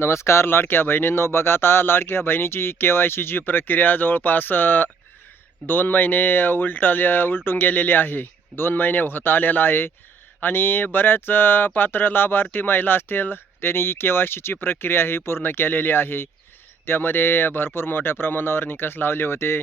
नमस्कार लाडक्या बहिणींनो बघा आता लाडक्या बहिणीची के वाय सीची प्रक्रिया जवळपास दोन महिने उलटाले उलटून गेलेली आहे. दोन महिने होत आलेला आहे. आणि बऱ्याच पात्र लाभार्थी महिला असतील त्यांनी ई के वाय सीची प्रक्रिया ही पूर्ण केलेली आहे. त्यामध्ये भरपूर मोठ्या प्रमाणावर निकष लावले होते.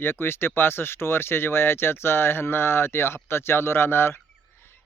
एकवीस ते पासष्ट वर्षाच्या वयाच्याच ह्यांना ते हप्ता चालू राहणार.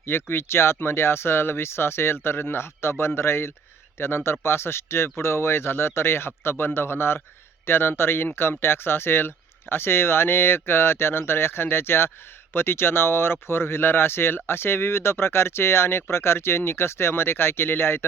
एकवीसच्या आतमध्ये असेल वीस असेल तर हप्ता बंद राहील. त्यानंतर पासष्ट पुढं वय झालं तरी हप्ता बंद होणार. त्यानंतर इन्कम टॅक्स असेल. असे अनेक त्यानंतर एखाद्याच्या पतीच्या नावावर फोर व्हीलर असेल. असे विविध प्रकारचे अनेक प्रकारचे निकष त्यामध्ये काय केलेले आहेत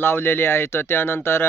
लावलेले आहेत. त्यानंतर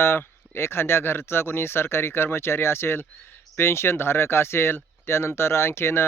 एखाद्या घरचा कोणी सरकारी कर्मचारी असेल पेन्शनधारक असेल. त्यानंतर आणखीन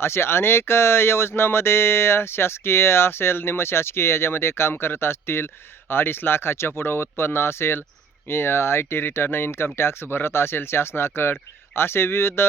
असे अनेक योजनामध्ये शासकीय असेल निमशासकीय याच्यामध्ये काम करत असतील अडीच लाखाच्या पुढं उत्पन्न असेल I T return income tax भरत असेल शासनाकड असे विविध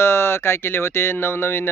काय केले होते नवनवीन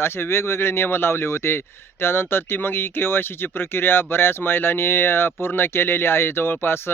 असे वेगवेगळे नियम लावले होते. त्यानंतर ती मग ई के वाय सीची प्रक्रिया बऱ्याच महिलांनी पूर्ण केलेली आहे. जवळपास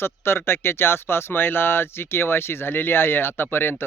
सत्तर टक्क्याच्या आसपास महिलाची के वाय सी झालेली आहे आतापर्यंत.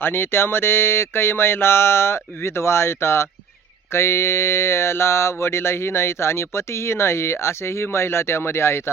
आणि त्यामध्ये काही महिला विधवा आहेत काहीला वडीलही नाहीत आणि पतीही नाही असेही महिला त्यामध्ये आहेत.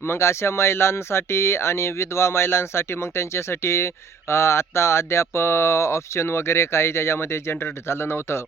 मग अशा महिलांसाठी आणि विधवा महिलांसाठी मग त्यांच्यासाठी आत्ता अद्याप ऑप्शन वगैरे काही त्याच्यामध्ये जनरेट झालं नव्हतं.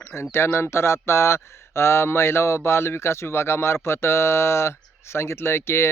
आणि त्यानंतर आता महिला व बाल विकास विभागामार्फत सांगितलं की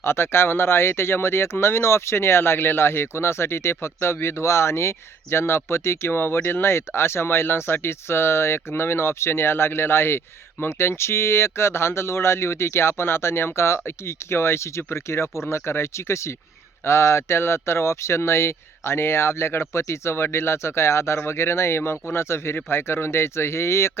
आता काय होणार आहे त्याच्यामध्ये एक नवीन ऑप्शन यायला लागलेलं आहे. कुणासाठी ते फक्त विधवा आणि ज्यांना पती किंवा वडील नाहीत अशा महिलांसाठीच एक नवीन ऑप्शन यायला लागलेलं आहे. मग त्यांची एक धांदल उडाली होती की आपण आता नेमका ई के वाय सीची प्रक्रिया पूर्ण करायची कशी? त्याला तर ऑप्शन नाही. आणि आपल्याकडं पतीचं वडिलाचं काय आधार वगैरे नाही. मग कुणाचं व्हेरीफाय करून द्यायचं? हे एक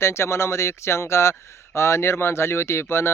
त्यांच्या मनामध्ये एक शंका निर्माण झाली होती. पण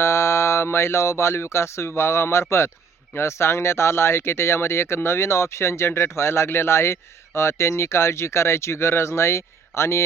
महिला व बालविकास विभागामार्फत सांगण्यात आलं आहे की त्याच्यामध्ये एक नवीन ऑप्शन जनरेट व्हायला लागलेला आहे. त्यांनी काळजी करायची गरज नाही. आणि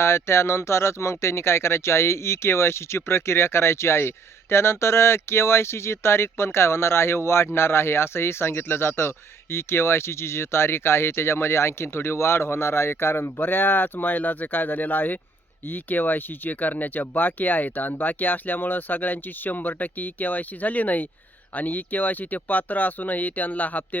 त्यानंतरच मग त्यांनी काय करायची आहे? ई के वाय सीची प्रक्रिया करायची आहे. त्यानंतर के वाय सीची तारीख पण काय होणार आहे वाढणार आहे असंही सांगितलं जातं. ई के वाय सीची जी तारीख आहे त्याच्यामध्ये आणखीन थोडी वाढ होणार आहे कारण बऱ्याच महिलाचं काय झालेलं आहे ई के वाय सीचे करण्याच्या बाकी आहेत. आणि बाकी असल्यामुळं सगळ्यांची शंभर टक्के ई के वाय सी झाली नाही. आणि ई के वाय सी ते पात्र असूनही त्यांना हप्ते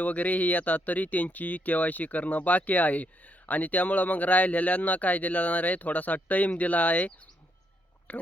वगैरेही येतात तरी त्यांची ई के वाय सी करणं बाकी आहे. आणि त्यामुळं मग राहिलेल्यांना काय दिलं जाणार आहे थोडासा टाईम दिला आहे.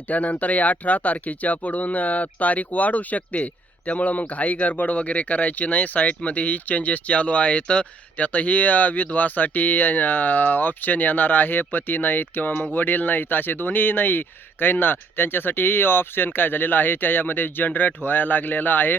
त्यानंतर या अठरा तारखेच्या पडून तारीख वाढू शकते. त्यामुळं मग घाई गडबड वगैरे करायची नाही. साईटमध्येही चेंजेस चालू आहेत. त्यातही विधवासाठी ऑप्शन येणार आहे. पती नाहीत किंवा मग वडील नाहीत असे दोन्ही नाही. काहींना त्यांच्यासाठीही ऑप्शन काय झालेलं आहे त्याच्यामध्ये जनरेट व्हायला लागलेलं आहे.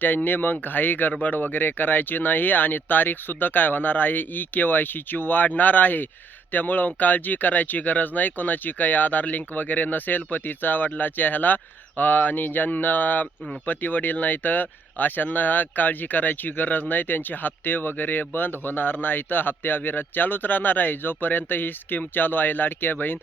त्यांनी मग घाई गडबड वगैरे करायची नाही. आणि तारीखसुद्धा काय होणार आहे? ई के वाय सीची वाढणार आहे. त्यामुळं काळजी करायची गरज नाही. कोणाची काही आधार लिंक वगैरे नसेल पतीचा वडिलाच्या ह्याला आणि ज्यांना पती वडील नाही तर अशांना काळजी करायची गरज नाही. त्यांचे हप्ते वगैरे बंद होणार नाहीत. हप्ते अविरत चालूच राहणार आहे. जोपर्यंत ही स्कीम चालू आहे लाडक्या बहीण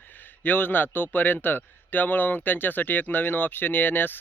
योजना तोपर्यंत. त्यामुळं मग त्यांच्यासाठी एक नवीन ऑप्शन येण्यास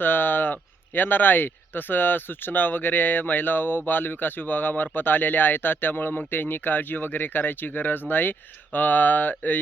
येणार आहे. तसं सूचना वगैरे महिला व बाल विकास विभागामार्फत आलेल्या आहेत. त्यामुळं मग त्यांनी काळजी वगैरे करायची गरज नाही.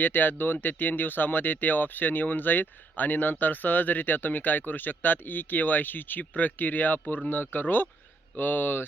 येत्या दोन ते तीन दिवसामध्ये ते ऑप्शन येऊन जाईल. आणि नंतर सहजरित्या तुम्ही काय करू शकतात? ई के वाय सीची प्रक्रिया पूर्ण करू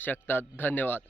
शकतात. धन्यवाद.